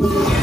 Yeah.